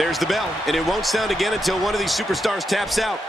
There's the bell, and it won't sound again until one of these superstars taps out.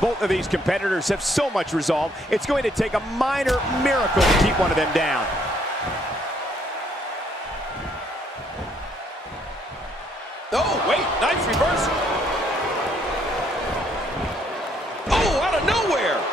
Both of these competitors have so much resolve, it's going to take a minor miracle to keep one of them down. Oh, wait, nice reversal. Oh, out of nowhere.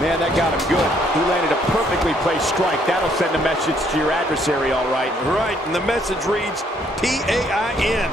Man, that got him good. He landed a perfectly placed strike. That'll send a message to your adversary, all right. Right, and the message reads P-A-I-N.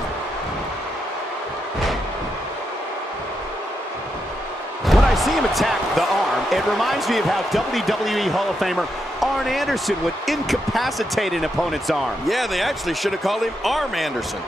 When I see him attack the arm, it reminds me of how WWE Hall of Famer Arn Anderson would incapacitate an opponent's arm. Yeah, they actually should have called him Arm Anderson.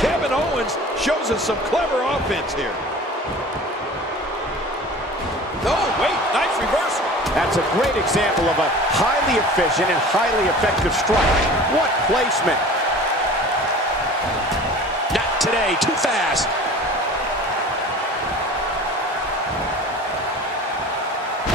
Kevin Owens shows us some clever offense here. Oh, wait, nice reversal. That's a great example of a highly efficient and highly effective strike. What placement. Not today, too fast.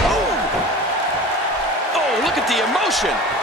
Oh! Oh, look at the emotion.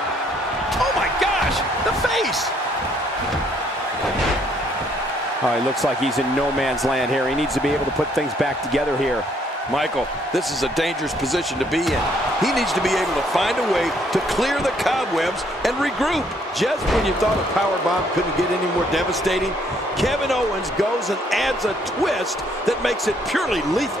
Uh, oh, he looks like he's in no man's land here. He needs to be able to put things back together here. Michael, this is a dangerous position to be in. He needs to be able to find a way to clear the cobwebs and regroup. Just when you thought a power bomb couldn't get any more devastating, Kevin Owens goes and adds a twist that makes it purely lethal.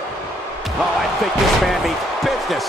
Oh, I think this man means business.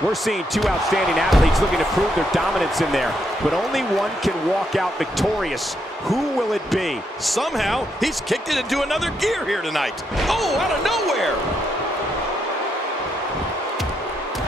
We're seeing two outstanding athletes looking to prove their dominance in there, but only one can walk out victorious. Who will it be? Somehow, he's kicked it into another gear here tonight. Oh, out of nowhere.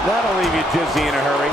That'll leave you dizzy in a hurry.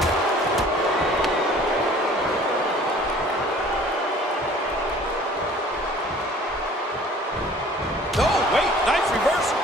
Oh, wait, nice reversal.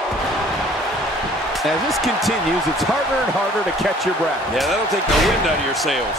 As this continues, it's harder and harder to catch your breath. Yeah, that'll take the wind out of your sails.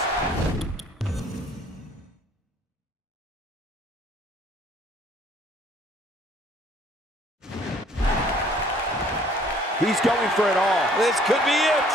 He's going for it all. This could be it.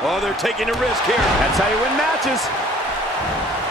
Oh, they're taking a risk here. That's how you win matches.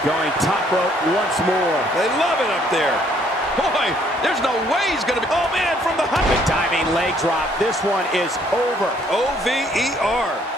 Going top rope once more. They love it up there. Boy, there's no way he's going to be. Oh, man, from the height. Diving leg drop. This one is over. O-V-E-R.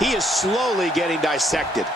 He is slowly getting dissected.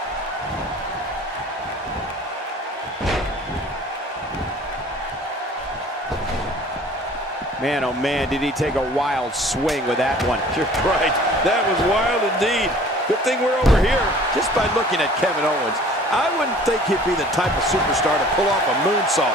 Man, oh man, did he take a wild swing with that one. You're right. That was wild indeed. Good thing we're over here. Just by looking at Kevin Owens, I wouldn't think he'd be the type of superstar to pull off a moonsault.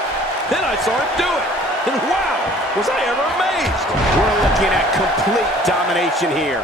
Then I saw him do it. And wow, was I ever amazed. We're looking at complete domination here.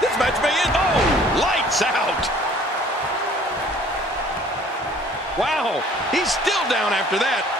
This match may end. Oh, lights out. Wow, he's still down after that.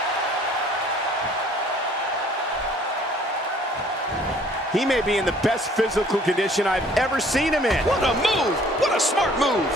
He may be in the best physical condition I've ever seen him in. What a move! What a smart move!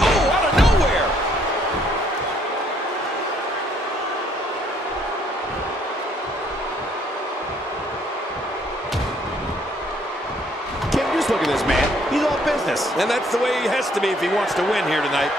Oh, out of nowhere! King, just look at this man. He's all business. And that's the way he has to be if he wants to win here tonight.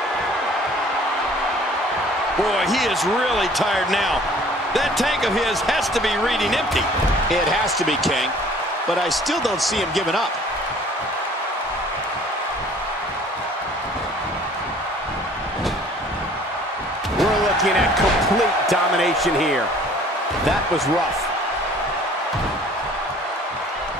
Boy, he is really tired now. That tank of his has to be reading empty. It has to be, King. But I still don't see him giving up. We're looking at complete domination here. That was rough.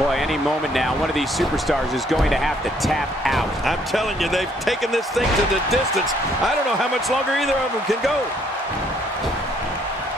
Boy, any moment now, one of these superstars is going to have to tap out. I'm telling you, they've taken this thing to the distance. I don't know how much longer either of them can go.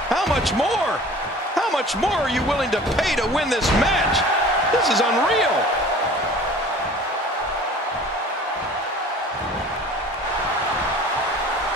How much more? How much more are you willing to pay to win this match? This is unreal.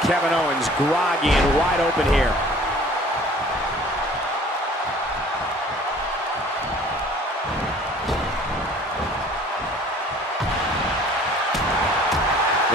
Kevin Owens groggy and wide open here.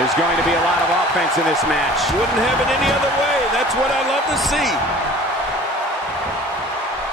There's going to be a lot of offense in this match. Wouldn't have it any other way. That's what I love to see.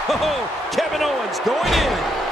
Oh, Kevin Owens going in.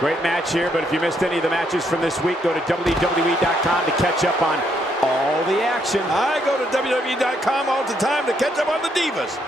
Great match here, but if you missed any of the matches from this week, go to WWE.com to catch up on all the action. I go to WWE.com all the time to catch up on the Divas.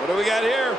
What do we got here?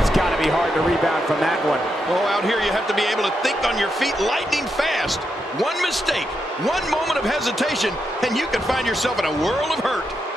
It's got to be hard to rebound from that one. Oh, out here you have to be able to think on your feet lightning fast. One mistake, one moment of hesitation, and you can find yourself in a world of hurt.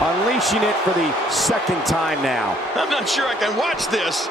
Unleashing it for the second time now. I'm not sure I can watch this.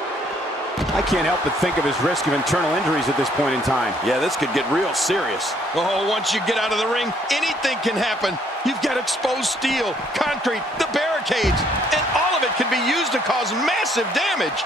I can't help but think of his risk of internal injuries at this point in time. Yeah, this could get real serious. Oh, once you get out of the ring, anything can happen. You've got exposed steel, concrete, the barricades, and all of it can be used to cause massive damage.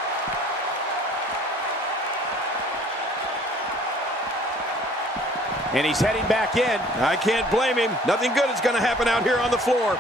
And he's heading back in. I can't blame him. Nothing good is going to happen out here on the floor.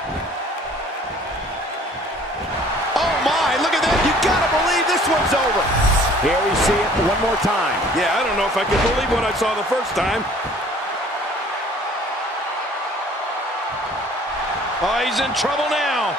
This one's over. Here we see it one more time. Yeah, I don't know if I can believe what I saw the first time. Oh, he's in trouble now.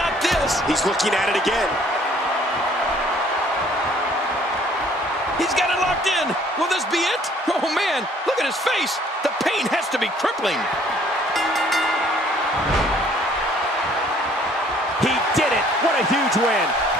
Not this. He's looking at it again. He's got it locked in. Will this be it? Oh, man. Look at his face. The pain has to be crippling. Win.